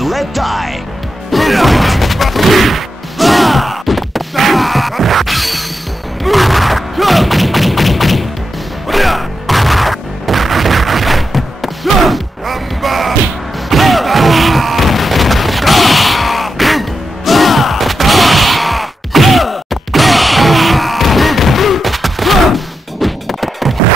and let die.